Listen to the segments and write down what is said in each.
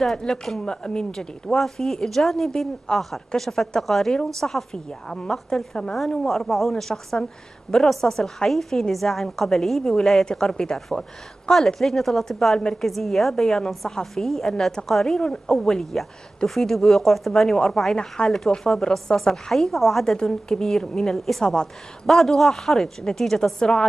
لكم من جديد. وفي جانب آخر كشفت تقارير صحفية عن مقتل 48 شخصا بالرصاص الحي في نزاع قبلي بولاية غرب دارفور. قالت لجنة الأطباء المركزية بيان صحفي أن تقارير أولية تفيد بوقوع 48 حالة وفاة بالرصاص الحي وعدد كبير من الإصابات. بعدها حرج نتيجة الصراع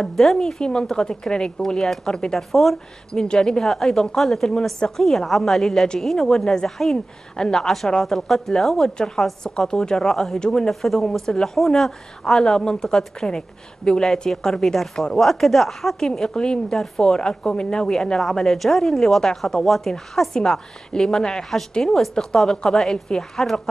الدامي في منطقة كرينيك بولاية غرب دارفور. من جانبها أيضا قالت المنسقية العامة للاجئين اللاجئين والنازحين أن عشرات القتلى والجرحى سقطوا جراء هجوم نفذه مسلحون على منطقة كرينيك بولاية غرب دارفور. وأكد حاكم إقليم دارفور أركوم الناوي أن العمل جار لوضع خطوات حاسمة لمنع حشد واستقطاب القبائل في حرق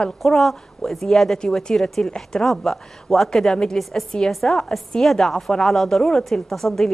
القرى وزيادة وتيرة الاحتراب. وأكد مجلس السياسة السيادة عفوا على ضرورة التصدي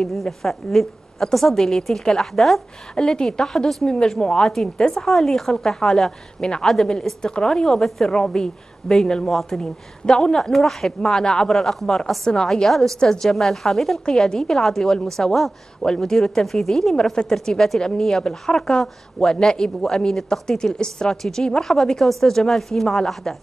التصدي لتلك الأحداث التي تحدث من مجموعات تسعى لخلق حالة من عدم الاستقرار وبث الرعب بين المواطنين. دعونا نرحب معنا عبر الأخبار الصناعية الأستاذ جمال حامد القيادي بالعدل والمساواة والمدير التنفيذي لملف الترتيبات الأمنية بالحركة والنائب وأمين التخطيط الاستراتيجي. مرحبا بك أستاذ جمال في مع الأحداث.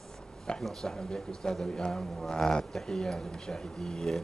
أهلا وسهلا بك أستاذ وئام والتحية لمشاهدي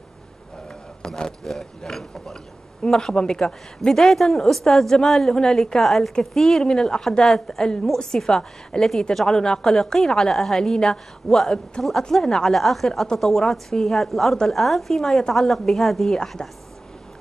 قناة هلال الفضائية. مرحبا بك. بداية أستاذ جمال هنالك الكثير من الأحداث المؤسفة التي تجعلنا قلقين على أهالينا وأطلعنا على آخر التطورات في الأرض الآن فيما يتعلق بهذه الأحداث.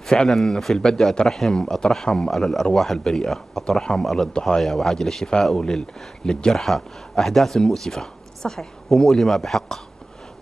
فعلا في البدء أترحم أترحم على الأرواح البريئة أترحم على الضحايا وعاجل الشفاء للجرحى. أحداث مؤسفة صحيح. ومؤلمة بحق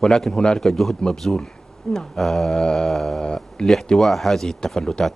ولكن هنالك جهد مبذول نعم. آه لاحتواء هذه التفلتات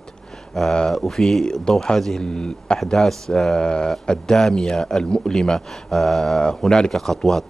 آه وفي ضوء هذه الأحداث آه الدامية المؤلمة آه هنالك خطوات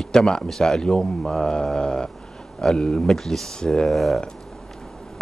اجتمع مساء اليوم آه المجلس آه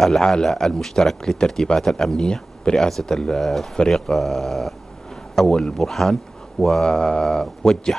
العالى المشترك للترتيبات الأمنية برئاسة الفريق آه أول برهان ووجه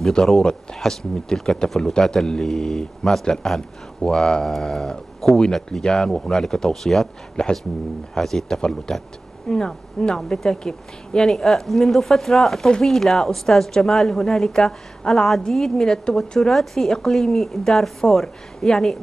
بضرورة حسم تلك التفلتات اللي ماثلة الآن وكونت لجان وهنالك توصيات لحسم هذه التفلتات. نعم نعم بالتأكيد. يعني منذ فترة طويلة أستاذ جمال هنالك العديد من التوترات في إقليم دارفور. يعني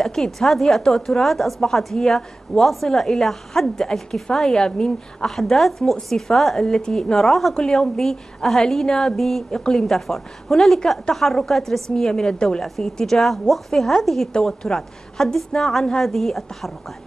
أكيد هذه التوترات أصبحت هي واصلة إلى حد الكفاية من أحداث مؤسفة التي نراها كل يوم بأهالينا بإقليم دارفور. هنالك تحركات رسمية من الدولة في اتجاه وقف هذه التوترات. حدثنا عن هذه التحركات.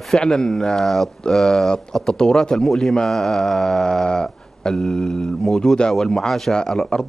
فعلا التطورات المؤلمة الموجودة والمعاشة على الأرض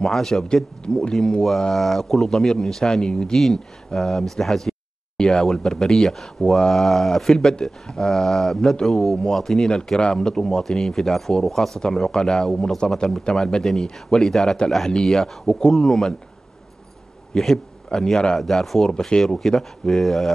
معاشة بجد مؤلم وكل ضمير إنساني يدين مثل هذه والبربرية. وفي البدء ندعو مواطنينا الكرام ندعو المواطنين في دارفور وخاصة العقلاء ومنظمة المجتمع المدني والإدارات الأهلية وكل من يحب أن يرى دارفور بخير وكده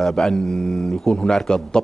بأن يكون هناك ضبط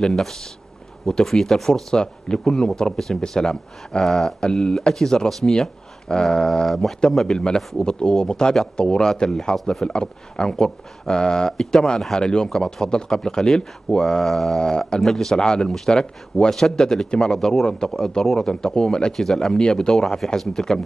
للنفس وتفويت الفرصة لكل متربص بالسلام. آه الأجهزة الرسمية آه مهتمة بالملف ومتابعة التطورات اللي حاصلة في الأرض عن قرب. آه اجتمع نهار اليوم كما تفضلت قبل قليل والمجلس العالي المشترك وشدد الاجتماع ضرورة ضرورة أن تقوم الأجهزة الأمنية بدورها في حسم تلك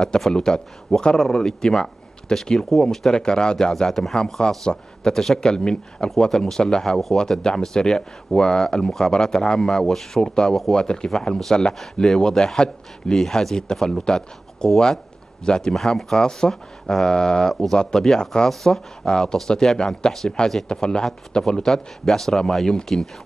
التفلتات. وقرر الاجتماع تشكيل قوة مشتركة رادعة ذات مهام خاصة تتشكل من القوات المسلحة وقوات الدعم السريع والمخابرات العامة والشرطة وقوات الكفاح المسلح لوضع حد لهذه التفلتات. قوات ذات مهام خاصة آه وذات طبيعة خاصة آه تستطيع بأن تحسم هذه التفلتات التفلتات بأسرع ما يمكن.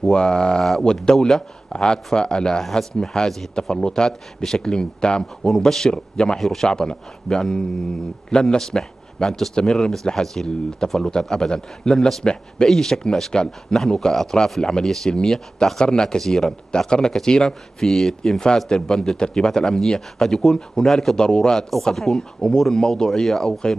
والدولة عاكفة على حسم هذه التفلتات بشكل تام. ونبشر جماهير شعبنا بأن لن نسمح بأن تستمر مثل هذه التفلتات أبدا. لن نسمح بأي شكل من الأشكال. نحن كأطراف العملية السلمية تأخرنا كثيرا. تأخرنا كثيرا في إنفاذ بند الترتيبات الأمنية. قد يكون هنالك ضرورات أو قد يكون أمور موضوعية أو غير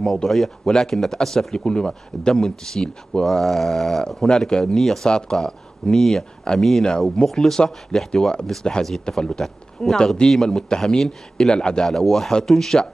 موضوعية ولكن نتأسف لكل ما دم تسيل. وهنالك نية صادقة نية أمينة ومخلصة لاحتواء مثل هذه التفلتات. نعم. وتقديم المتهمين إلى العدالة. وهتنشأ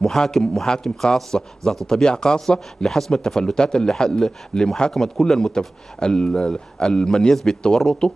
محاكم محاكم خاصة ذات طبيعه خاصة لحسم التفلتات لمحاكمة كل المتف... من يثبت تورطه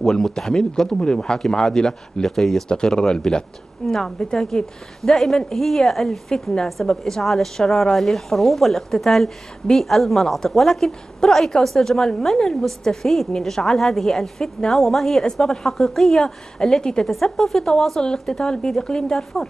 والمتهمين يتقدموا لمحاكم عادلة لكي يستقر البلاد. نعم بالتأكيد. دائما هي الفتنة سبب إشعال الشرارة للحروب والاقتتال بالمناطق. ولكن برأيك أستاذ جمال من المستفيد من إشعال هذه الفتنة وما هي الأسباب الحقيقية التي تتسبب في تواصل الاقتتال بإقليم دارفور؟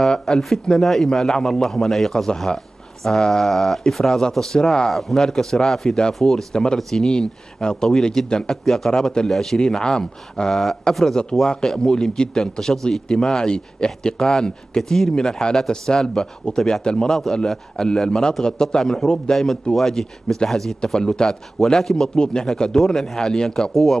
الفتنة نائمة لعن الله من أيقظها. آه، إفرازات الصراع. هنالك صراع في دافور استمر سنين آه، طويلة جدا قرابة ل 20 عام. آه، أفرزت واقع مؤلم جدا تشظي اجتماعي احتقان كثير من الحالات السالبة وطبيعة المناطق المناطق التي تطلع من الحروب دائما تواجه مثل هذه التفلتات. ولكن مطلوب نحن كدورنا حاليا كقوة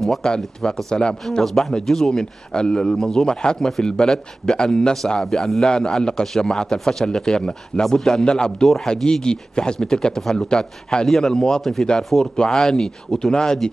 موقعة لاتفاق السلام. نعم. وأصبحنا جزء من المنظومة الحاكمة في البلد بأن نسعى بأن لا نعلق شماعات الفشل لغيرنا. لابد أن نلعب دور حقيقي حقيقي في حسم تلك التفلتات. حاليا المواطن في دارفور تعاني وتنادي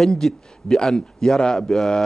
وتستنجد بأن يرى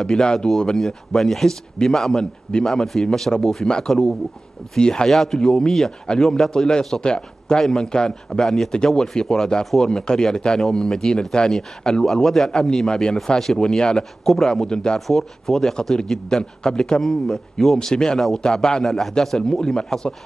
بلاده وبأن يحس بمأمن بمأمن في مشربه في مأكله في حياته اليومية. اليوم لا لا يستطيع كائن من كان بأن يتجول في قرى دارفور من قرية لثانية أو من مدينة لثانية الوضع الأمني ما بين الفاشر ونيالة كبرى مدن دارفور في وضع خطير جدا. قبل كم يوم سمعنا وتابعنا الأحداث المؤلمة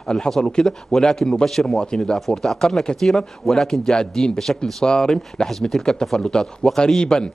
اللي حصلوا كده ولكن نبشر مواطني دارفور. تأخرنا كثيرا ولكن جادين بشكل صارم لحسم تلك التفلتات. وقريبا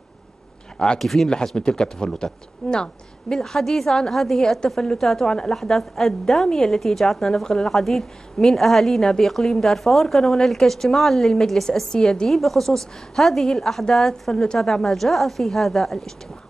عاكفين لحسم تلك التفلتات. نعم. بالحديث عن هذه التفلتات وعن الأحداث الدامية التي جعلتنا نفقد العديد من أهالينا بإقليم دارفور كان هنالك اجتماع للمجلس السيادي بخصوص هذه الأحداث. فلنتابع ما جاء في هذا الاجتماع.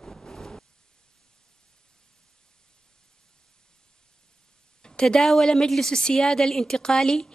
تداول مجلس السيادة الانتقالي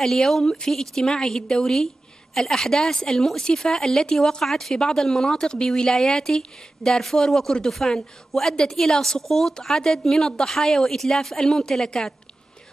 اليوم في اجتماعه الدوري الأحداث المؤسفة التي وقعت في بعض المناطق بولايات دارفور وكردفان وأدت إلى سقوط عدد من الضحايا وإتلاف الممتلكات.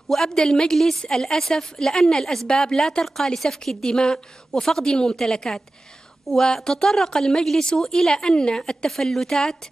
وأبدى المجلس الأسف لأن الأسباب لا ترقى لسفك الدماء وفقد الممتلكات. وتطرق المجلس إلى أن التفلتات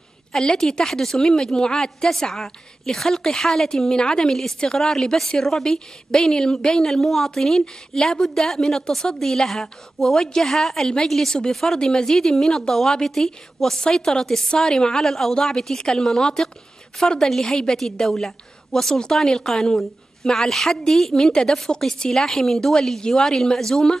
التي تحدث من مجموعات تسعى لخلق حالة من عدم الاستقرار لبث الرعب بين بين المواطنين لا بد من التصدي لها ووجه المجلس بفرض مزيد من الضوابط والسيطرة الصارمة على الأوضاع بتلك المناطق فرضا لهيبة الدولة وسلطان القانون مع الحد من تدفق السلاح من دول الجوار المأزومة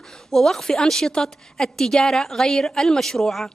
ووقف أنشطة التجارة غير المشروعة.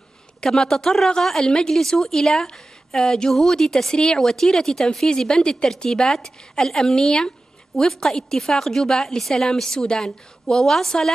كما تطرق المجلس إلى آه، جهود تسريع وتيرة تنفيذ بند الترتيبات الأمنية وفق اتفاق جوبا لسلام السودان. وواصل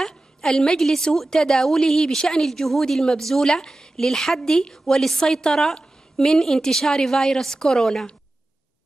المجلس تداوله بشأن الجهود المبذولة للحد وللسيطرة من انتشار فيروس كورونا.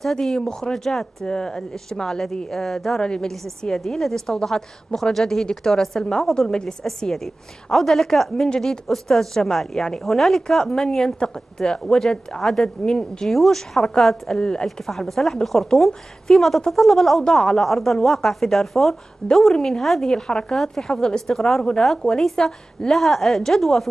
هذه مخرجات آه، الاجتماع الذي آه، دار للمجلس السيادي الذي استوضحت مخرجاته دكتورة سلمى عضو المجلس السيادي. عودة لك من جديد أستاذ جمال. يعني هنالك من ينتقد وجد عدد من جيوش حركات الكفاح المسلح بالخرطوم فيما تتطلب الأوضاع على أرض الواقع في دارفور. دور من هذه الحركات في حفظ الاستقرار هناك وليس لها آه، جدوى في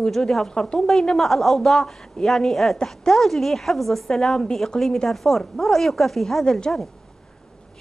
وجودها في الخرطوم بينما الأوضاع يعني تحتاج لحفظ السلام بإقليم دارفور. ما رأيك في هذا الجانب.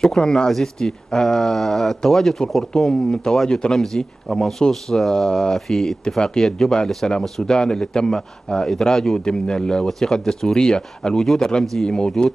شكرا عزيزتي. آه، التواجد في الخرطوم من تواجد رمزي منصوص آه، في اتفاقية جبع لسلام السودان اللي تم آه، إدراجه ضمن الوثيقة الدستورية. الوجود الرمزي موجود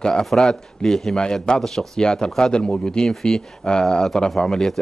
كأفراد لحماية بعض الشخصيات القادة الموجودين في أطراف عملية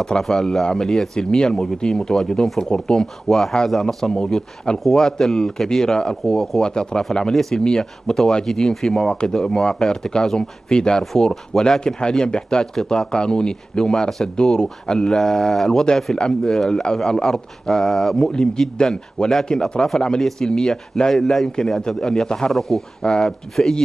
أطراف العملية السلمية الموجودين متواجدون في الخرطوم وهذا نصا موجود. القوات الكبيرة قوات أطراف العملية السلمية متواجدين في مواقع مواقع ارتكازهم في دارفور. ولكن حاليا بيحتاج قطاع قانوني لممارسة دوره. الوضع في الأمن الأرض آه، مؤلم جدا. ولكن أطراف العملية السلمية لا, لا يمكن أن يتحركوا آه، في أي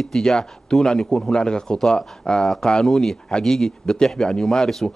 اتجاه دون أن يكون هنالك قطاع آه، قانوني حقيقي بيتيح بأن يمارسوا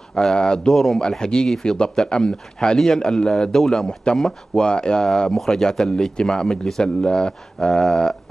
دورهم الحقيقي في ضبط الأمن. حاليا الدولة مهتمة ومخرجات الاجتماع مجلس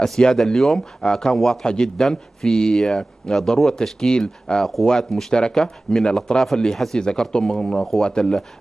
السيادة اليوم كان واضحة جدا في ضرورة تشكيل قوات مشتركة من الأطراف اللي حسي ذكرتم من قوات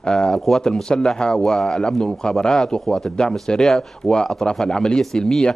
القوات المسلحة والأمن والمخابرات وقوات الدعم السريع وأطراف العملية السلمية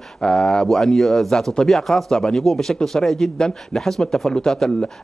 وان ذات طبيعة خاصة بأن يقوم بشكل سريع جدا لحسم التفلتات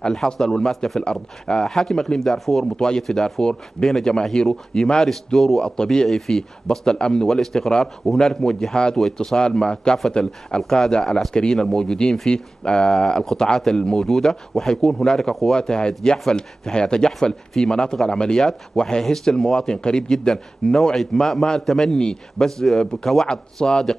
الحاصلة والماسكة في الأرض. حاكم إقليم دارفور متواجد في دارفور بين جماهيره يمارس دوره الطبيعي في بسط الأمن والاستقرار وهنالك موجهات واتصال مع كافة القادة العسكريين الموجودين في آه، القطاعات الموجودة وحيكون هنالك قوات هيتجحفل حيتجحفل في مناطق العمليات وحيحس المواطن قريب جدا. نوعيه ما ما تمني بس كوعد صادق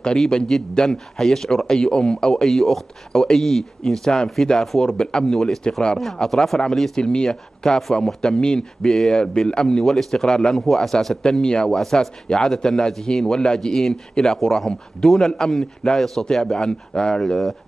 قريبا جدا حيشعر أي أم أو أي أخت أو أي إنسان في دارفور بالأمن والاستقرار. نعم. أطراف العملية السلمية كافة مهتمين بالأمن والاستقرار لأنه هو أساس التنمية وأساس إعادة النازحين واللاجئين إلى قراهم. دون الأمن لا يستطيع بان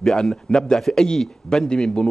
بأن نبدأ في أي بند من بنود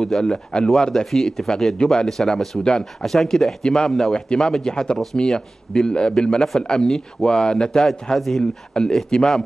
الواردة في اتفاقية جوبا لسلام السودان. عشان كده اهتمامنا واهتمام الجهات الرسمية بالملف الأمني ونتائج هذه الاهتمام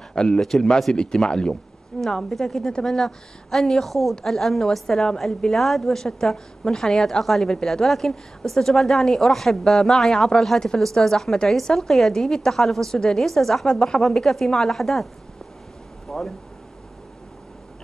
الماسي الاجتماع اليوم. نعم بالتأكيد نتمنى أن يخوض الأمن والسلام البلاد وشتى منحنيات أقاليم البلاد. ولكن أستاذ جمال دعني أرحب معي عبر الهاتف الأستاذ أحمد عيسى القيادي بالتحالف السوداني. أستاذ أحمد مرحبا بك في مع الأحداث.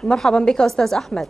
مرحبا بك أستاذ أحمد.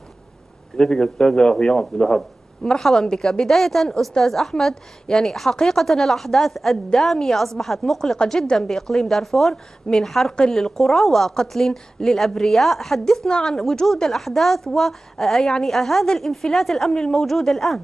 كيفك أستاذة هيام عبد الوهاب مرحبا بك. بداية أستاذ أحمد يعني حقيقة الأحداث الدامية أصبحت مقلقة جدا بإقليم دارفور من حرق للقرى وقتل للأبرياء. حدثنا عن وجود الأحداث ويعني هذا الانفلات الأمني الموجود الآن.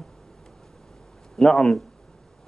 نعم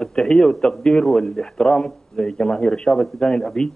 التحية والتقدير والاحترام لجماهير الشعب السوداني الأبي.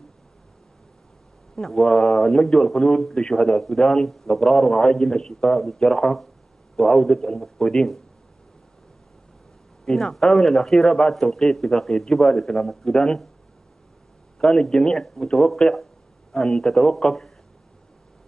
نعم. والمجد والخلود لشهداء السودان الأبرار وعاجل الشفاء للجرحى وعودة المفقودين. في نعم. الآونة الأخيرة بعد توقيع اتفاقية جوبا لسلام السودان كان الجميع متوقع أن تتوقف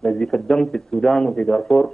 نزيف الدم في السودان وفي دارفور.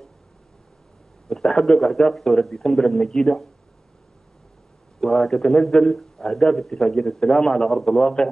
وتتحقق أهداف ثورة ديسمبر المجيدة. وتتنزل أهداف اتفاقية السلام على أرض الواقع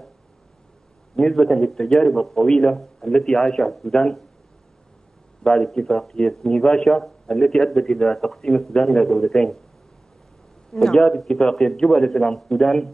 نسبة للتجارب الطويلة التي عاشها السودان. بعد اتفاقية نيفاشا التي أدت إلى تقسيم السودان إلى دولتين نعم. وجاءت اتفاقية جوبا لسلام السودان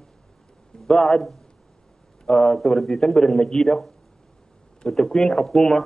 بعد آه ثورة ديسمبر المجيدة وتكوين حكومة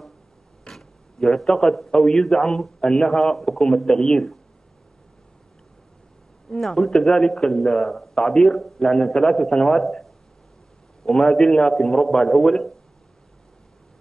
يعتقد أو يزعم أنها حكومة تغيير نعم. قلت ذلك التعبير لأن ثلاث سنوات وما زلنا في المربع الأول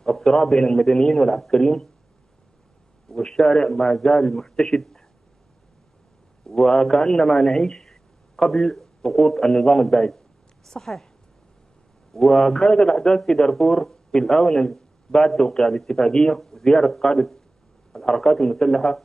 الصراع بين المدنيين والعسكريين والشارع ما زال محتشد وكأنما نعيش قبل سقوط النظام البائد صحيح. وكانت الأحداث في دارفور في الآونة بعد توقيع الاتفاقية وزيارة قادة الحركات المسلحة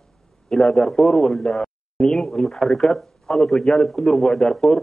إلى دارفور والمتحركات حاضت وجالت كل ربوع دارفور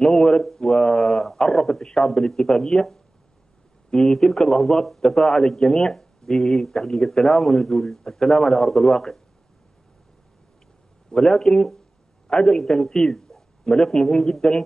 نورت وعرفت الشعب بالاتفاقية. في تلك اللحظات تفاعل الجميع بتحقيق السلام ونزول السلام على أرض الواقع. ولكن عدم تنفيذ ملف مهم جدا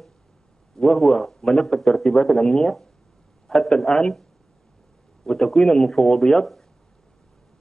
وهو ملف الترتيبات الأمنية. حتى الآن وتكوين المفوضيات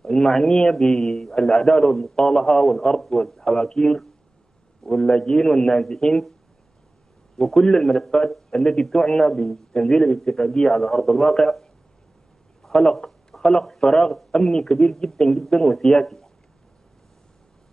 المعنية بالعدالة والمصالحة والأرض والحواكير واللاجئين والنازحين وكل الملفات التي تعنى بتنزيل الاتفاقية على أرض الواقع خلق خلق فراغ أمني كبير جدا جدا وسياسي.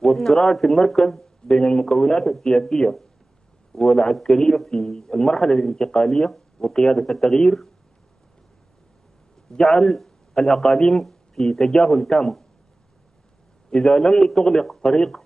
والصراع في المركز بين المكونات السياسية والعسكرية في المرحلة الانتقالية وقيادة التغيير جعل الأقاليم في تجاهل تام. إذا لم تغلق طريق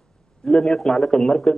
لم يسمع لك المركز.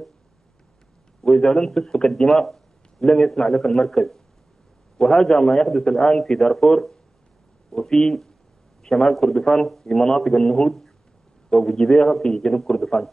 وإذا لم تسفك الدماء لم يسمع لك المركز. وهذا ما يحدث الآن في دارفور وفي شمال كردفان في مناطق النهوض وبجبيها في جنوب كردفان.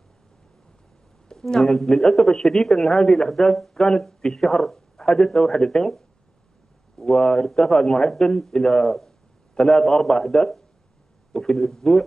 نعم. للأسف الشديد أن هذه الأحداث كانت في شهر حدث أو حدثين وارتفع المعدل إلى ثلاث أربع أحداث وفي الأسبوع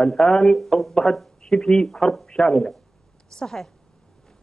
الآن أصبحت شبه حرب شاملة. صحيح.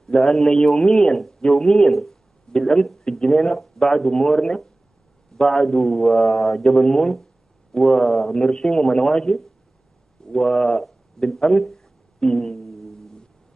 لأن يوميا يوميا بالأمس في الجنينة بعد مورنه بعد جبل مون ومرشين ومنواجي و بالامس في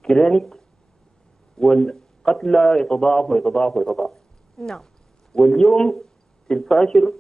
كرينيك والقتلى يتضاعف ويتضاعف ويتضاعف. نعم. واليوم في الفاشر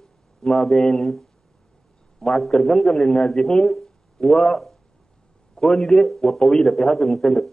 ما بين معسكر زمزم للنازحين وكولجة والطويلة في هذا المثلث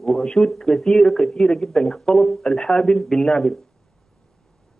وحشود كثيرة كثيرة جدا اختلط الحابل بالنابل.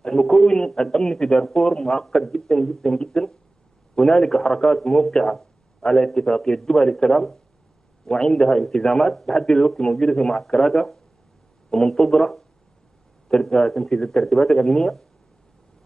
المكون الأمني في دارفور معقد جدا جدا جدا. هنالك حركات موقعة على اتفاقية جبهة للسلام وعندها التزامات لحد دلوقتي موجودة في معسكراتها ومنتظرة تر- تنفيذ الترتيبات الأمنية.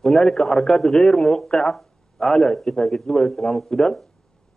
هنالك حركات غير موقعة على اتفاقية جبهة للسلام السودان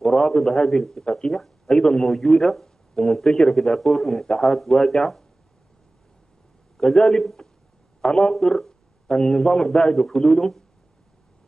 ورافضة هذه الاتفاقية أيضا موجودة ومنتشرة في دارفور في مساحات واسعة. كذلك عناصر النظام البائد وفلوله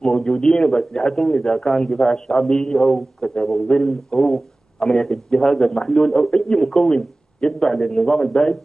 موجودين بأسلحتهم إذا كان دفاع شعبي أو كتاب الظل أو عملية الجهاز المحلول أو أي مكون يتبع للنظام البائد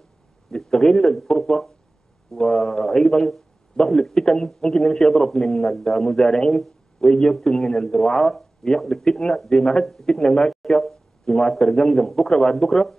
يستغل الفرصة وأيضا ضخ الفتن. ممكن يمشي يضرب من المزارعين ويجي يقتل من الرعاة ويخلق فتنة زي ما هسه فتنة ماشية في معسكر زمزم. بكرة بعد بكرة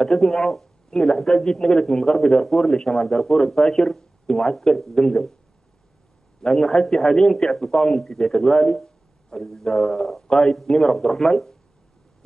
هتسمعوا إن الأحداث دي اتنقلت من غرب دارفور لشمال دارفور الفاشر. في معسكر زمزم لأنه حسي حاليا في اعتصام في بيت الوالي القائد نمر عبد الرحمن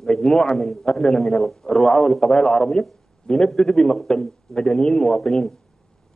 مجموعة من أهلنا من الرعاة والقبائل العربية بينددوا بمقتل مدنيين مواطنين.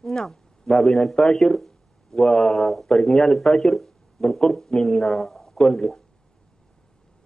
نعم. ما بين الفاشر وطريق نيال الفاشر بالقرب من كونغو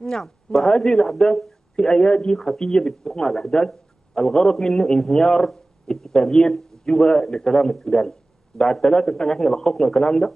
نعم. فهذه الأحداث في أيادي خفية بتحكم على الأحداث. الغرض منه انهيار اتفاقية جوبا لسلام السودان. بعد ثلاثة سنة إحنا لخصنا الكلام ده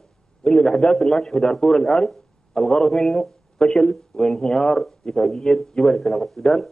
إنه الأحداث الماشية في دارفور الآن الغرض منه فشل وانهيار اتفاقية جوبا لسلام السودان.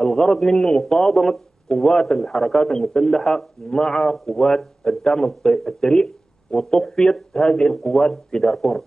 الغرض منه مصادمة قوات الحركات المسلحة مع قوات الدعم السريع وتصفية هذه القوات في دارفور.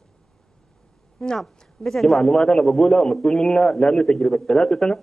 نعم دي بالتأكيد معلومات أنا بقولها ومسؤول منها لأنه تجربة ثلاثة سنة.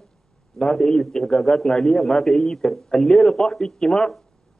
ما في أي استحقاقات مالية ما في أي. الليلة صح في اجتماع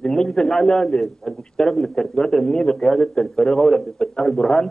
للمجلس الأعلى المشترك للترتيبات الأمنية بقيادة الفريق اول عبد الفتاح البرهان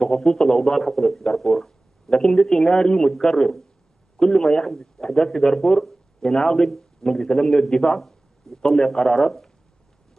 بخصوص الأوضاع اللي حصلت في دارفور. لكن ده سيناريو متكرر. كل ما يحدث أحداث في دارفور ينعقد مجلس الأمن والدفاع يطلع قرارات.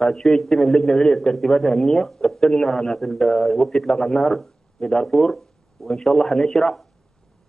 بعد شوي يجتمع اللجنة العليا للترتيبات الأمنية. رسلنا ال- وقت إطلاق النار في دارفور وإن شاء الله حنشرع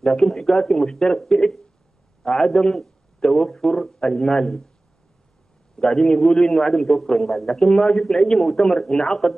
لكن في قاسم مشترك بعد عدم توفر المال. قاعدين يقولوا إنه عدم توفر المال لكن ما شفنا أي مؤتمر انعقد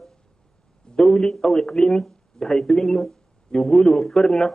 دولي أو إقليمي بحيث إنه يقولوا وفرنا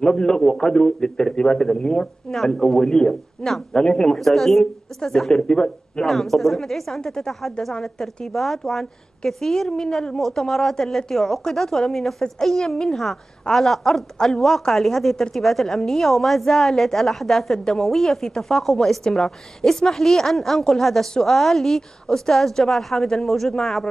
مبلغ وقدره للترتيبات الأمنية نعم. الأولية نعم لأن إحنا محتاجين أستاذ. للترتيبات نعم أستاذ تفضل. أحمد عيسى أنت تتحدث عن الترتيبات وعن كثير من المؤتمرات التي عقدت ولم ينفذ أي منها على أرض الواقع لهذه الترتيبات الأمنية وما زالت الأحداث الدموية في تفاقم واستمرار اسمح لي أن أنقل هذا السؤال لأستاذ جمال حامد الموجود معي عبر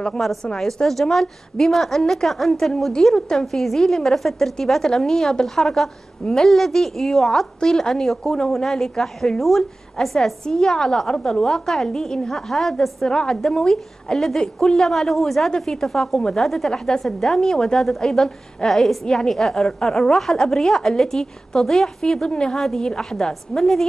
الأقمار الصناعية أستاذ جمال بما أنك أنت المدير التنفيذي لملف الترتيبات الأمنية بالحركة ما الذي يعطل أن يكون هنالك حلول أساسية على أرض الواقع لإنهاء هذا الصراع الدموي الذي كلما له زاد في تفاقم وزادت الأحداث الدامية وزادت أيضا آه، يعني آه، الراحة الأبرياء التي تضيع في ضمن هذه الأحداث. ما الذي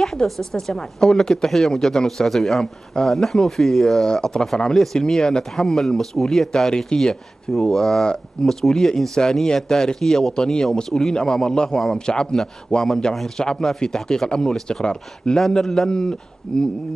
يحدث أستاذ جمال؟ أقول لك التحية مجددا أستاذ وئام. آه نحن في أطراف العملية السلمية نتحمل مسؤولية تاريخية في مسؤولية إنسانية تاريخية وطنية ومسؤولين أمام الله وأمام شعبنا وأمام جماهير شعبنا في تحقيق الأمن والاستقرار. لا لن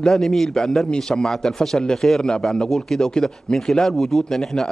لا نميل بأن نرمي شماعة الفشل لخيرنا بأن نقول كده وكده. من خلال وجودنا نحن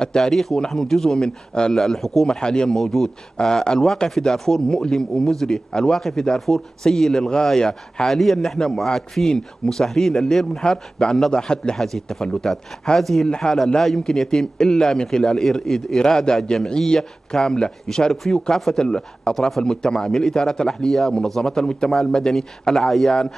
التاريخ ونحن جزء من الحكومة حاليا موجود. آه الواقع في دارفور مؤلم ومزري. الواقع في دارفور سيء للغاية. حاليا نحن عاكفين مسهرين الليل والنهار بأن نضع حد لهذه التفلتات. هذه الحالة لا يمكن يتم إلا من خلال إرادة جمعية كاملة. يشارك فيه كافة أطراف المجتمع من الإدارات الأهلية منظمات المجتمع المدني العيان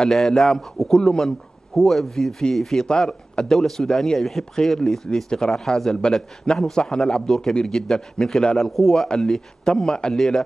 الإعلام وكل من هو في في في إطار الدولة السودانية يحب خير لاستقرار هذا البلد نحن صح نلعب دور كبير جدا من خلال القوة اللي تم الليلة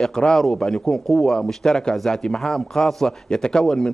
إقراره بأن يكون قوة مشتركة ذات مهام خاصة يتكون من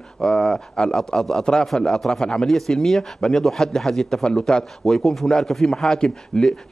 أطراف الأطراف العملية السلمية بأن يضع حد لهذه التفلتات ويكون هنالك في محاكم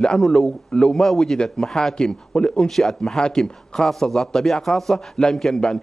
لأنه لو لو ما وجدت محاكم أنشئت محاكم خاصة ذات طبيعة خاصة لا يمكن بأن.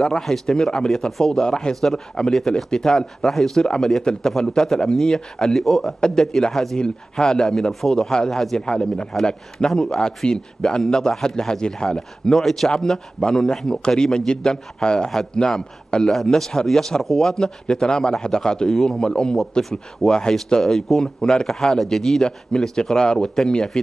راح يستمر عملية الفوضى راح يصير عملية الاقتتال راح يصير عملية التفلتات الأمنية اللي أدت إلى هذه الحالة من الفوضى وهذه الحالة من الهلاك. نحن عاكفين بأن نضع حد لهذه الحالة. نوعد شعبنا بأنه نحن قريبا جدا حتنام. نسهر يسهر قواتنا لتنام على حدقات عيونهم الأم والطفل ويكون هنالك حالة جديدة من الاستقرار والتنمية في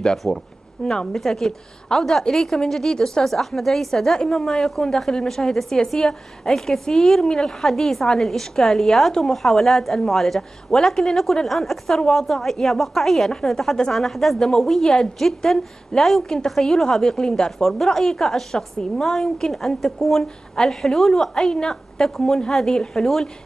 دارفور. نعم بالتأكيد. عودة إليك من جديد أستاذ أحمد عيسى. دائما ما يكون داخل المشاهد السياسية الكثير من الحديث عن الإشكاليات ومحاولات المعالجة ولكن لنكن الآن أكثر واقعية. نحن نتحدث عن أحداث دموية جدا لا يمكن تخيلها بإقليم دارفور. برأيك الشخصي ما يمكن أن تكون الحلول وأين تكمن هذه الحلول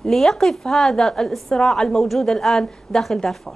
ليقف هذا الصراع الموجود الآن داخل دارفور؟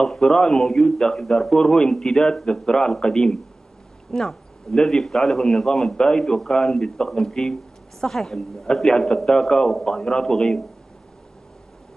الصراع الموجود داخل دارفور هو امتداد للصراع القديم. نعم. الذي افتعله النظام البائد وكان بيستخدم فيه صحيح. الأسلحة الفتاكة والطائرات وغيره.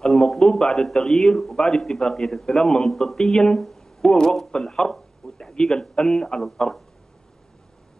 المطلوب بعد التغيير وبعد اتفاقية السلام منطقيا هو وقف الحرب وتحقيق الأمن على الأرض.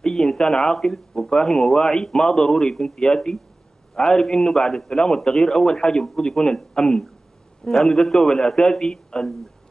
أي إنسان عاقل وفاهم وواعي ما ضروري يكون سياسي عارف إنه بعد السلام والتغيير أول حاجة المفروض يكون الأمن. لأنه ده السبب الأساسي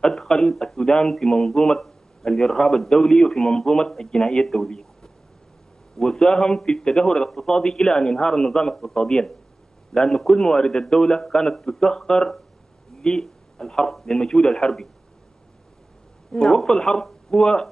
أدخل السودان في منظومة الإرهاب الدولي وفي منظومة الجنائية الدولية. وساهم في التدهور الاقتصادي إلى أن ينهار النظام اقتصاديا لأن كل موارد الدولة كانت تسخر للحرب للمجهود الحربي. نعم. ووقف الحرب هو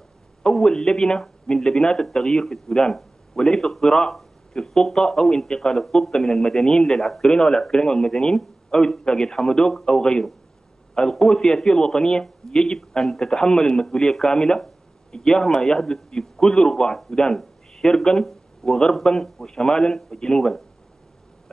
أول لبنة من لبنات التغيير في السودان وليس الصراع في السلطة أو انتقال السلطة من المدنيين للعسكريين والعسكريين والمدنيين أو اتفاقية حمدوك أو غيره. القوى السياسية الوطنية يجب أن تتحمل المسؤولية كاملة تجاه ما يحدث في كل ربوع السودان شرقا وغربا وشمالا وجنوبا.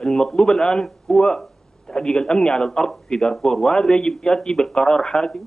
المطلوب الآن هو تحقيق الأمن على الأرض في دارفور وهذا يجب يأتي بقرار حاسم.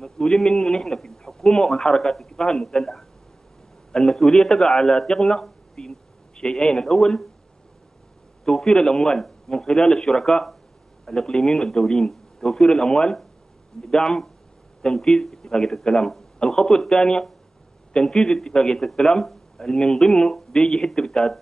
مسؤولين منه نحن في الحكومة والحركات الكفاح المسلحة. المسؤولية تقع على تغنى في شيئين. الأول توفير الأموال من خلال الشركاء الإقليميين والدوليين. توفير الأموال لدعم تنفيذ اتفاقية السلام. الخطوة الثانية تنفيذ اتفاقية السلام من ضمنه بيجي حتة بتاعت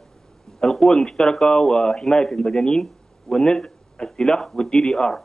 القوى المشتركة وحماية المدنيين ونزع السلاح والدي دي ار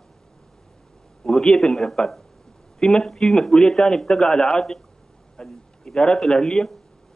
وبقية الملفات. في مس في مسؤولية ثانية بتقع على عاتق الإدارات الأهلية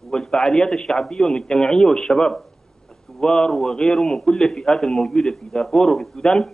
والفعاليات الشعبية والمجتمعية والشباب الثوار وغيرهم وكل الفئات الموجودة في دارفور وفي السودان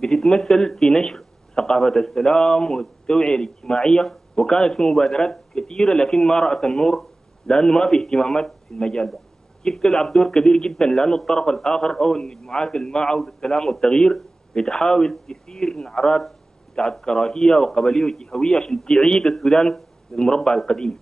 بتتمثل في نشر ثقافة السلام والتوعية الاجتماعية وكانت في مبادرات كثيرة لكن ما رأت النور لأنه ما في اهتمامات في المجال ده. كيف تلعب دور كبير جدا؟ لأنه الطرف الآخر أو المجموعات اللي ما عاوزة السلام والتغيير بتحاول تثير نعرات بتاعت كراهية وقبلية وجهوية عشان تعيد السودان للمربع القديم.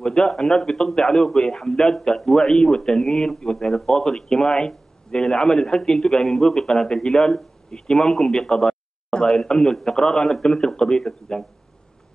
وده الناس بتقضي عليه بحملات بتاعت وعي والتنوير في وسائل التواصل الاجتماعي زي العمل الحسي أنتم قايمين به في قناة الهلال اهتمامكم بقضايا قضايا الأمن والاستقرار أنا بتمثل قضية السودان.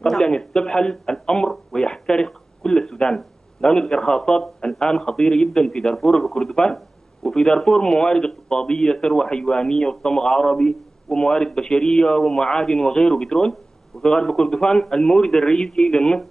قبل نعم. أن يستبحل الأمر ويحترق كل السودان. لأن الإرهاصات الآن خطيرة جدا في دارفور وكردفان وفي دارفور موارد اقتصادية ثروة حيوانية وصمغ عربي وموارد بشرية ومعادن وغيره بترول. وفي غرب كردفان المورد الرئيسي للنفط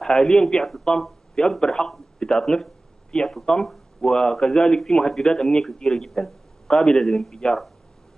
حاليا في اعتصام في أكبر حق بتاعت نفط في اعتصام وكذلك في مهددات أمنية كثيرة جدا قابلة للانفجار.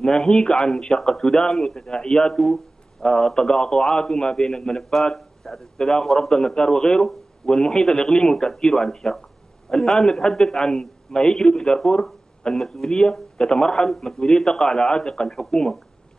ناهيك عن شرق السودان وتداعياته آه، تقاطعاته ما بين الملفات. بتاعت السلام وربط المسار وغيره. والمحيط الإقليمي وتأثيره على الشرق. الآن نتحدث عن ما يجري في دارفور. المسؤولية تتمرحل. مسؤولية تقع على عاتق الحكومة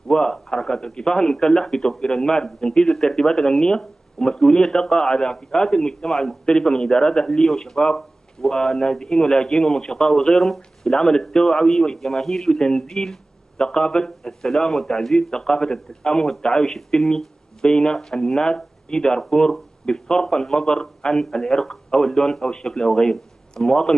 وحركات الكفاح. المسلح بتوفير المال بتنفيذ الترتيبات الأمنية. ومسؤولية تقع على فئات المجتمع المختلفه من إدارات أهلية وشباب ونازحين ولاجئين ومنشطاء وغيرهم. في العمل التوعوي والجماهيري وتنزيل ثقافة السلام وتعزيز ثقافة التسامح والتعايش السلمي بين الناس في دارفور بصرف النظر عن العرق أو اللون أو الشكل أو غيره. المواطن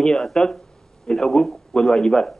هي أساس الحقوق والواجبات.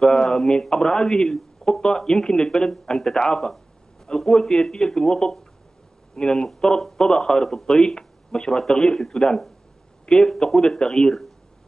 فمن عبر هذه الخطة يمكن للبلد أن تتعافى. القوى السياسية في الوسط من المفترض تضع خارطة الطريق مشروع التغيير في السودان. كيف تقود التغيير؟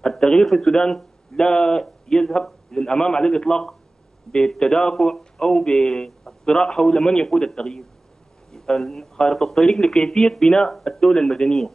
التغيير في السودان لا يذهب للأمام على الإطلاق بالتدافع أو بالصراع حول من يقود التغيير. خارطة الطريق لكيفية بناء الدولة المدنية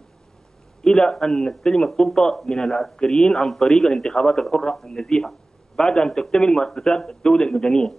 إلى أن نستلم السلطة من العسكريين عن طريق الانتخابات الحرة النزيهة بعد أن تكتمل مؤسسات الدولة المدنية.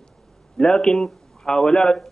لكن محاولات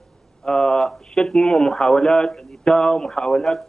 آه، شتم ومحاولات الإساءة ومحاولات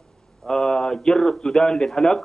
آه، جر السودان للهلاك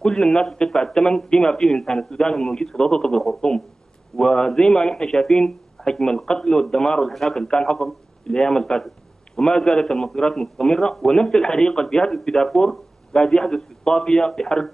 كل الناس بتدفع الثمن بما فيه إنسان السودان الموجود في ضغطة بالخرطوم. وزي ما نحن شايفين حجم القتل والدمار والهلاك اللي كان حصل في الأيام اللي فاتت وما زالت المصيرات مستمرة. ونفس الحريق اللي بيحدث في دارفور قاعد يحدث في الصافية في حرب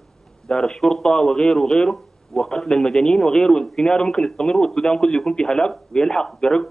دار الشرطة وغيره وغيره وقتل المدنيين وغيره. السيناريو ممكن يستمر والسودان كله يكون في هلاك ويلحق برب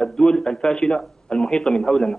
الدول الفاشلة المحيطة من حولنا.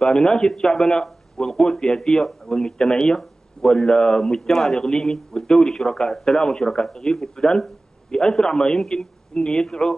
فنناشد شعبنا والقوى السياسية والمجتمعية والمجتمع نعم. الإقليمي والدولي شركاء السلام وشركاء التغيير في السودان بأسرع ما يمكن أنه يسعوا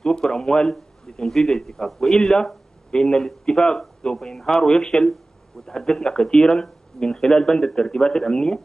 تتوفر أموال لتنفيذ الاتفاق. وإلا فإن الاتفاق سوف ينهار ويفشل وتحدثنا كثيرا من خلال بند الترتيبات الأمنية.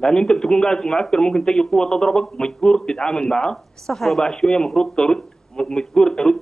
لأن أنت بتكون قاعد في المعسكر ممكن تجي قوة تضربك مجبور تتعامل معاه صحيح. وبعد شوية المفروض ترد مجبور ترد.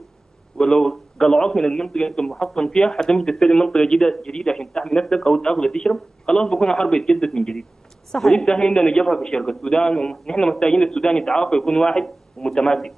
ولو قلعوك من المنطقة أنت محصن فيها حتمشي تستلم منطقة جديدة جديدة عشان تحمي نفسك أو تاكل تشرب خلاص بكون الحرب يتجدد من جديد. صحيح. ولسه إحنا عندنا جبهة في شرق السودان ونحن محتاجين السودان يتعافى يكون واحد ومتماسك.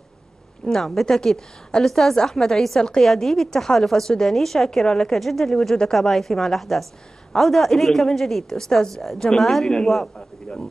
نعم بالتأكيد. الأستاذ أحمد عيسى القيادي بالتحالف السوداني شاكرا لك جدا لوجودك معي في مع الأحداث. عودة إليك من جديد أستاذ جمال و...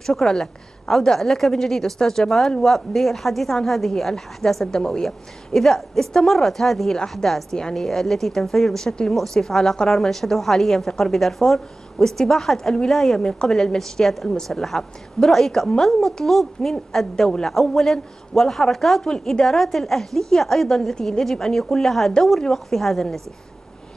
شكرا لك. عودة لك من جديد أستاذ جمال وبالحديث عن هذه الأحداث الدموية. إذا استمرت هذه الأحداث يعني التي تنفجر بشكل مؤسف على قرار ما نشهده حاليا في قرب دارفور واستباحة الولاية من قبل الميليشيات المسلحة برأيك ما المطلوب من الدولة؟ أولا والحركات والإدارات الأهلية أيضا التي يجب أن يكون لها دور لوقف هذا النزيف.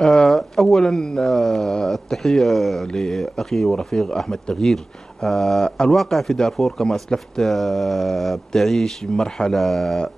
اولا آه، التحية لأخي ورفيق أحمد تغيير. آه، الواقع في دارفور كما أسلفت آه، بتعيش مرحلة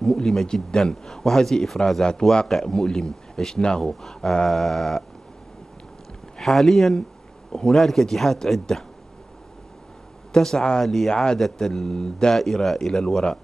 مؤلمة جدا وهذه إفرازات واقع مؤلم عشناه. آه، حاليا هنالك جهات عدة تسعى لإعادة الدائرة إلى الوراء.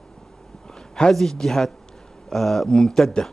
هذه الجهات آه، ممتدة.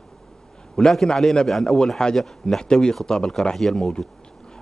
ولكن علينا بأن أول حاجة نحتوي خطاب الكراهية الموجود.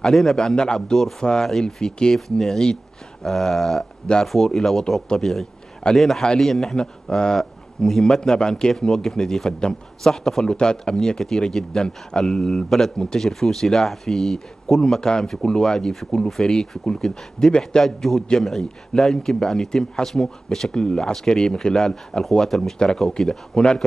علينا بأن نلعب دور فاعل في كيف نعيد آه، دارفور إلى وضعه الطبيعي. علينا حاليا نحن آه، مهمتنا بأن كيف نوقف نزيف الدم. صح تفلتات أمنية كثيرة جدا. البلد منتشر فيه سلاح في كل مكان في كل وادي في كل فريق في كل كده دي بيحتاج جهد جمعي. لا يمكن بأن يتم حسمه بشكل عسكري من خلال القوات المشتركة وكده هنالك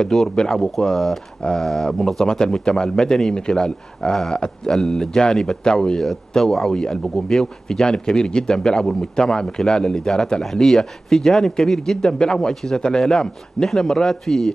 دور بيلعبوا آه، آه، منظمات المجتمع المدني من خلال آه، الجانب التوعوي به في جانب كبير جدا بيلعبوا المجتمع من خلال الإدارات الأهلية. في جانب كبير جدا بيلعبوا أجهزة الإعلام. نحن مرات في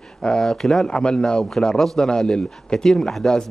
خلال عملنا ومن خلال رصدنا للكثير من الأحداث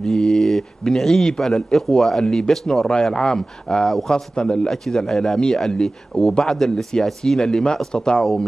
بنعيب على الإخوة اللي بيصنعوا الرأي العام آه، وخاصة الأجهزة الإعلامية اللي وبعض السياسيين اللي ما استطاعوا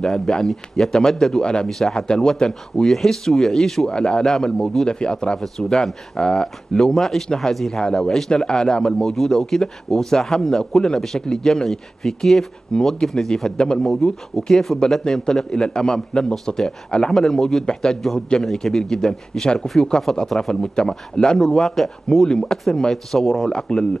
بأن يتمددوا على مساحة الوطن ويحسوا ويعيشوا الآلام الموجودة في أطراف السودان. آه، لو ما عشنا هذه الحالة وعشنا الآلام الموجودة وكده وساهمنا كلنا بشكل جمعي في كيف نوقف نزيف الدم الموجود وكيف بلدنا ينطلق إلى الأمام لن نستطيع. العمل الموجود بيحتاج جهد جمعي كبير جدا يشاركوا فيه كافة أطراف المجتمع لأنه الواقع مؤلم أكثر ما يتصوره العقل ال-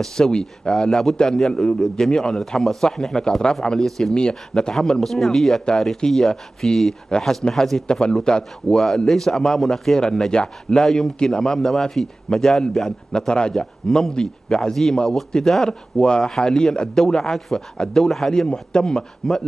السوي. آه، لابد يل- جميعنا نتحمل صح نحن كأطراف عملية سلمية نتحمل مسؤولية تاريخية في حسم هذه التفلتات وليس أمامنا خير النجاح. لا يمكن أمامنا ما في مجال بأن نتراجع. نمضي بعزيمة واقتدار وحاليا الدولة عاكفة الدولة حاليا مهتمة ما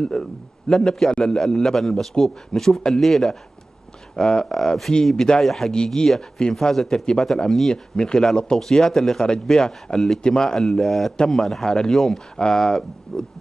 لن نبكي على اللبن المسكوب. نشوف الليلة آه، في بداية حقيقية في إنفاذ الترتيبات الأمنية من خلال التوصيات اللي خرج بها الاجتماع تم نهار اليوم. آه،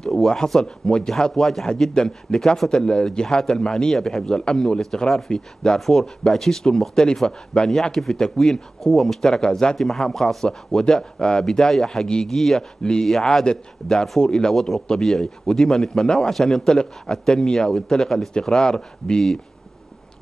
وحصل موجهات واضحة جدا لكافة الجهات المعنية بحفظ الأمن والاستقرار في دارفور. بأجهزته المختلفة بأن يعكف في تكوين قوة مشتركة ذات مهام خاصة وده آه، بداية حقيقية لإعادة دارفور إلى وضعه الطبيعي. ودي ما نتمناه عشان ينطلق التنمية وينطلق الاستقرار ب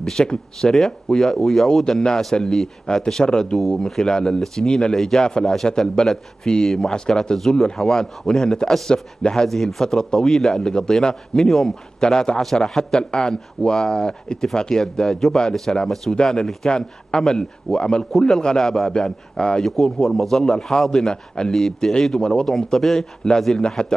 بشكل سريع وي- ويعود الناس اللي آه، تشردوا من خلال السنين العجاف اللي عاشتها البلد في معسكرات الذل والهوان ونحن نتأسف لهذه الفترة الطويلة اللي قضيناها من يوم 13 حتى الآن. واتفاقية جبا لسلام السودان اللي كان أمل وأمل كل الغلابة بأن آه، يكون هو المظلة الحاضنة اللي بتعيدهم على وضعهم الطبيعي. لا زلنا حتى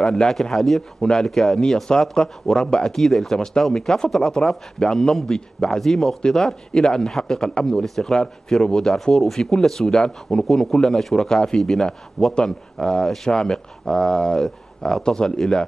الآن لكن حاليا هنالك نية صادقة. ورغبة أكيدة التمسناه من كافة الأطراف بأن نمضي بعزيمة عزيمة واقتدار إلى أن نحقق الأمن والاستقرار في ربو دارفور وفي كل السودان ونكون كلنا شركاء في بناء وطن آه، شامق آه، آه، تصل إلى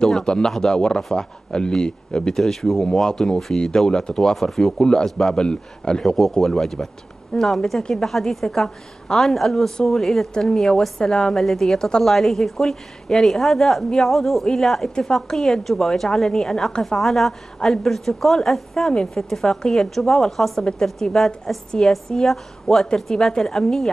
دولة نعم. النهضة والرفاه اللي بتعيش فيه مواطنه في دولة تتوافر فيه كل أسباب الحقوق والواجبات نعم بالتأكيد بحديثك عن الوصول إلى التنمية والسلام الذي يتطلع إليه الكل يعني هذا بيعود إلى اتفاقية جوبا ويجعلني أن أقف على البروتوكول الثامن في اتفاقية جوبا والخاصة بالترتيبات السياسية والترتيبات الأمنية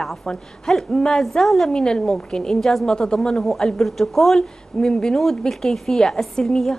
عفوا هل ما زال من الممكن إنجاز ما تضمنه البروتوكول من بنود بالكيفية السلمية؟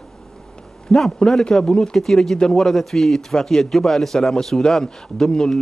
نعم هنالك بنود كثيرة جدا وردت في اتفاقية جبهة لسلام السودان ضمن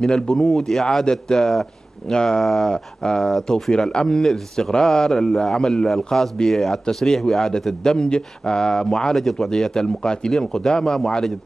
من البنود إعادة توفير الأمن الاستقرار العمل الخاص بالتسريح وإعادة الدمج آه، معالجة وضعية المقاتلين القدامى معالجة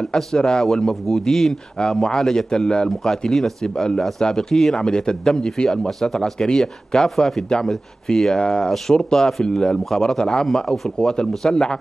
الأسرى والمفقودين معالجة المقاتلين السابقين عملية الدمج في المؤسسات العسكرية كافة في الدعم في الشرطة في المخابرات العامة أو في القوات المسلحة.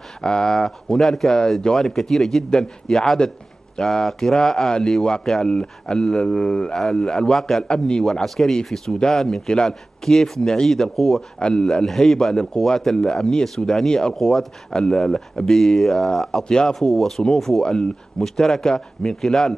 هنالك جوانب كثيرة جدا آه، قراءة لواقع ال ال ال الواقع الأمني والعسكري في السودان من خلال كيف نعيد القوة الهيبة للقوات الأمنية السودانية القوات بأطيافه وصنوفه المشتركة من خلال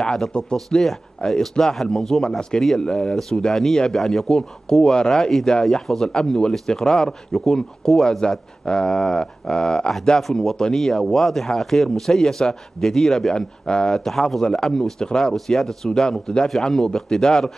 إعادة التصليح إصلاح المنظومة العسكرية السودانية بأن يكون قوة رائدة يحفظ الأمن والاستقرار يكون قوة ذات آه، آه، أهداف وطنية واضحة غير مسيسة جديرة بأن آه، تحافظ على الأمن واستقرار وسيادة السودان وتدافع عنه باقتدار.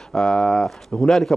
هنالك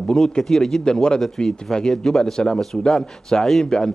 بنود كثيرة جدا وردت في اتفاقية جبل لسلام السودان ساعين بأن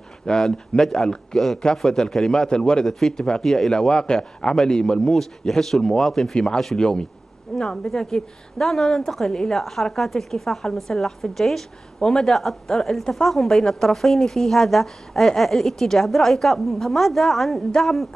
نجعل كافة الكلمات الوردت في اتفاقية إلى واقع عملي ملموس يحس المواطن في معاشه اليومي. نعم بالتأكيد. دعنا ننتقل إلى حركات الكفاح المسلح في الجيش ومدى التفاهم بين الطرفين في هذا الاتجاه. برأيك ماذا عن دعم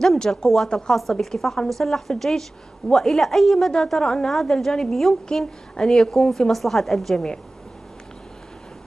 دمج القوات الخاصة بالكفاح المسلح في الجيش؟ وإلى أي مدى ترى أن هذا الجانب يمكن أن يكون في مصلحة الجميع؟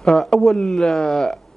أول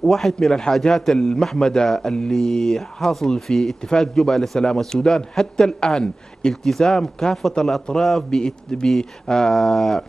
واحد من الحاجات المحمدة اللي حاصل في اتفاق جبهة لسلام السودان حتى الآن التزام كافة الأطراف ب آه،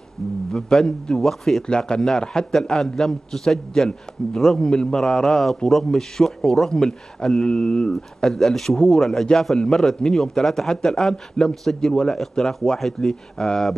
بند وقف إطلاق النار. حتى الآن لم تسجل رغم المرارات ورغم الشح ورغم الشهور العجافة اللي مرت من يوم ثلاثة حتى الآن لم تسجل ولا اقتراح واحد آه،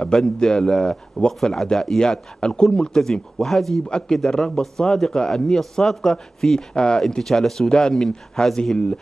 لبند وقف العدائيات. الكل ملتزم. وهذه يؤكد الرغبة الصادقة النية الصادقة في آه، انتشال السودان من هذه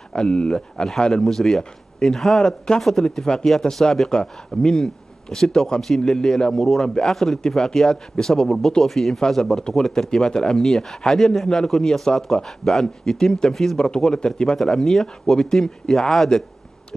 الحالة المزرية. انهارت كافة الاتفاقيات السابقة من 56 لليلة مرورا بآخر الاتفاقيات بسبب البطء في إنفاذ البروتوكول الترتيبات الأمنية، حاليا نحن لكم نية صادقة بأن يتم تنفيذ بروتوكول الترتيبات الأمنية وبيتم إعادة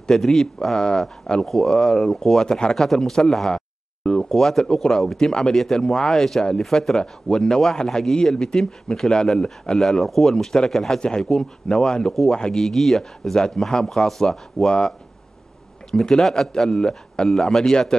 تدريب آه، القوات الحركات المسلحة القوات الأخرى وبيتم عملية المعايشة لفترة والنواح الحقيقية اللي بيتم من خلال القوى المشتركة. الحسي حيكون نواة لقوة حقيقية ذات مهام خاصة و من خلال العمليات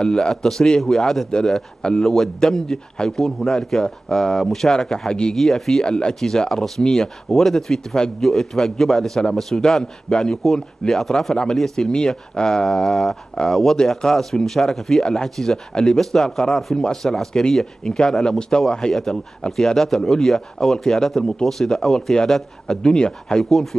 التصريح وإعادة والدمج حيكون هنالك آه، مشاركة حقيقية في الأجهزة الرسمية. وردت في اتفاق اتفاق جبهة لسلام السودان بأن يكون لأطراف العملية السلمية آه، آه، وضع خاص في المشاركة في الأجهزة اللي بيصدر القرار في المؤسسة العسكرية إن كان على مستوى هيئة القيادات العليا أو القيادات المتوسطة أو القيادات الدنيا. حيكون في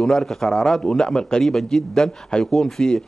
هنالك قرارات ونأمل قريبا جدا. حيكون في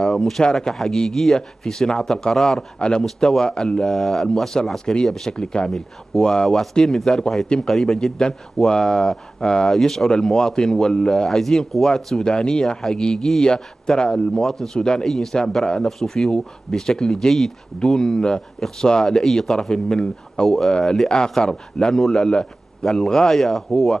مشاركة حقيقية في صناعة القرار. قرار على مستوى المؤسسة العسكرية بشكل كامل. وواثقين من ذلك وحيتم قريبا جدا. ويشعر المواطن وعايزين قوات سودانية حقيقية. ترى المواطن السوداني أي إنسان برأ نفسه فيه بشكل جيد دون إقصاء لأي طرف من أو لآخر. لأنه الغاية هو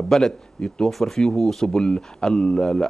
بلد يتوفر فيه سبل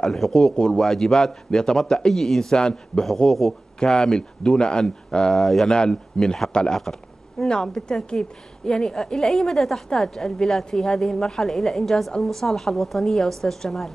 الحقوق والواجبات. ليتمتع أي إنسان بحقوقه كامل دون أن آه، ينال من حق الآخر. نعم بالتأكيد. يعني آه، إلى أي مدى تحتاج البلاد في هذه المرحلة إلى إنجاز المصالحة الوطنية أستاذ جمال؟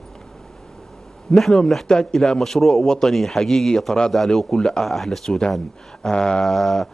نحن نحتاج إلى مشروع وطني حقيقي يتراضى له كل أهل السودان. آه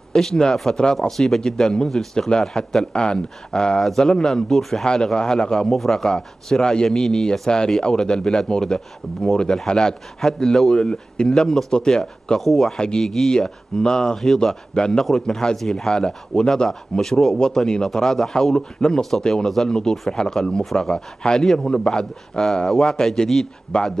عشنا فترات عصيبة جدا منذ الاستقلال حتى الآن. آه، ظللنا ندور في حالقة هلقة مفرقة صراع يميني يساري أورد البلاد مورد مورد الهلاك حتى لو إن لم نستطيع كقوة حقيقية ناهضة بأن نخرج من هذه الحالة ونضع مشروع وطني نتراضى حوله لن نستطيع ونظل ندور في الحلقة المفرغة حاليا هنا بعد آه، واقع جديد بعد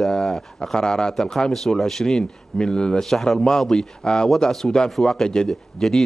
آه، قرارات الخامس والعشرين من الشهر الماضي وضع السودان في واقع جد-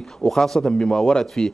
جديد وخاصة بما ورد في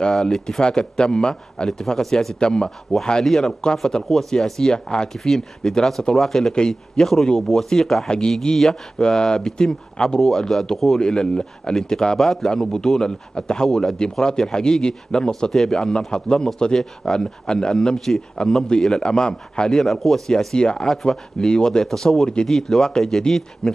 الاتفاق التم الاتفاق السياسي التم وحاليا كافة القوى السياسية عاكفين لدراسة الواقع لكي يخرجوا بوثيقة حقيقية آه، بيتم عبر الدخول إلى ال- الانتخابات لأنه بدون التحول الديمقراطي الحقيقي لن نستطيع بأن ننهض لن نستطيع أن, أن, أن نمشي أن نمضي إلى الأمام. حاليا القوى السياسية عاكفة لوضع تصور جديد لواقع جديد من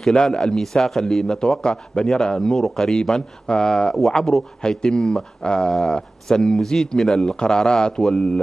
خلال الميثاق اللي نتوقع بأن يرى النور قريبا آه، وعبره هيتم آه، سنزيد من القرارات وال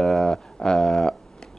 آه،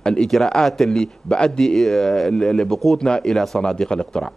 الإجراءات اللي بأدي آه، اللي بقودنا إلى صناديق الاقتراع.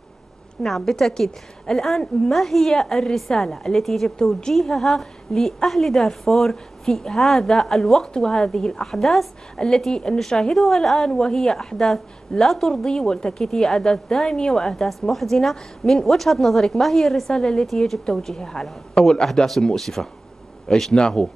نعم بالتأكيد. الآن ما هي الرسالة التي يجب توجيهها لأهل دارفور في هذا الوقت وهذه الأحداث التي نشاهدها الآن؟ وهي أحداث لا ترضي والتأكيد هي أحداث دامية وأحداث محزنة. من وجهة نظرك ما هي الرسالة التي يجب توجيهها لهم؟ أول أحداث مؤسفة عشناه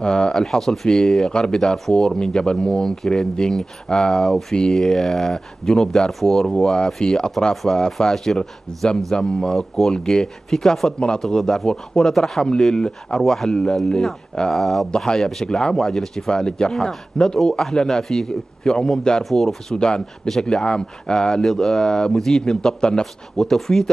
الحصل في غرب دارفور من جبل مون كريندينج آه، وفي آه، جنوب دارفور وفي أطراف آه، فاشر زمزم آه، كولجي في كافة مناطق دارفور ونترحم للأرواح نعم. آه، الضحايا بشكل عام وعجل الشفاء للجرحى نعم. ندعو أهلنا في في عموم دارفور وفي السودان بشكل عام آه، لمزيد من ضبط النفس وتفويت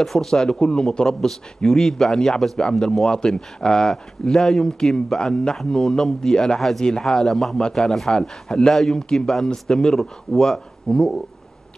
الفرصة لكل متربص يريد بأن يعبث بأمن المواطن آه، لا يمكن بأن نحن نمضي على هذه الحالة مهما كان الحال. لا يمكن بأن نستمر ون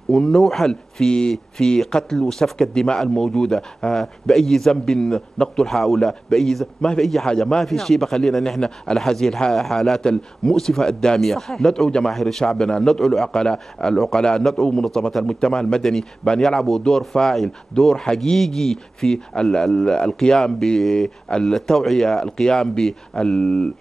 ونوحل في في قتل وسفك الدماء الموجودة. آه، بأي ذنب نقتل هؤلاء؟ بأي ذنب ما في أي حاجة. ما في نعم. شيء بخلينا نحن على هذه الح- الحالات المؤسفة الدامية. صحيح. ندعو جماهير شعبنا ندعو العقلاء العقلاء ندعو منظمات المجتمع المدني بأن يلعبوا دور فاعل دور حقيقي في ال- ال- القيام بالتوعيه القيام بال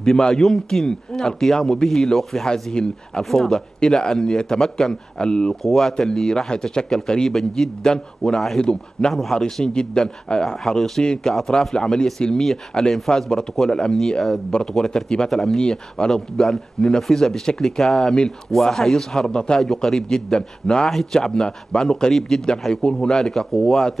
بما يمكن نعم. القيام به لوقف هذه الفوضى نعم. إلى أن يتمكن القوات اللي راح يتشكل قريبا جدا ونعاهدهم نحن حريصين جدا آه، حريصين كأطراف لعمليه سلميه على إنفاذ بروتوكول الامني آه، بروتوكول الترتيبات الأمنية على بأن ننفذها بشكل كامل وحيظهر نتائجه قريب جدا نعاهد شعبنا بأنه قريب جدا حيكون هنالك قوات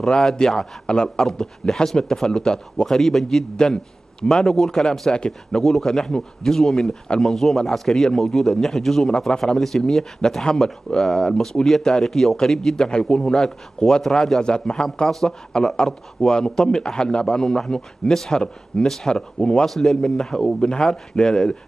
رادعة على الأرض لحسم التفلتات وقريبا جدا ما نقول كلام ساكت. نقول نحن جزء من المنظومة العسكرية الموجودة. نحن جزء من أطراف العملية السلمية. نتحمل آه، المسؤولية التاريخية. وقريب جدا حيكون هناك قوات رادعة ذات مهام خاصة على الأرض. ونطمن أهلنا بأنه نحن نسحر نسحر ونواصل ليل وبنهار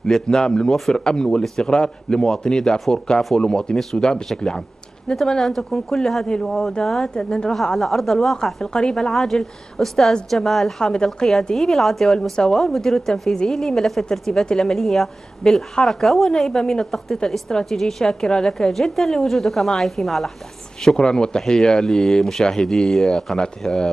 لتنام لنوفر أمن والاستقرار لمواطني دارفور كافة ولمواطني السودان بشكل عام. نتمنى أن تكون كل هذه الوعودات نراها على أرض الواقع في القريب العاجل. أستاذ جمال حامد القيادي بالعدل والمساواة والمدير التنفيذي لملف الترتيبات الأمنية بالحركة ونائب من التخطيط الاستراتيجي شاكرة لك جدا لوجودك معي في مع الأحداث. شكرا والتحية لمشاهدي قناة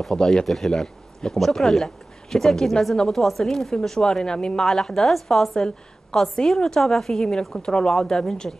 فضائية الهلال. لكم شكرا التحية. لك بالتأكيد. ما زلنا متواصلين في مشوارنا من مع الأحداث. فاصل قصير نتابع فيه من الكنترول وعودة من جديد.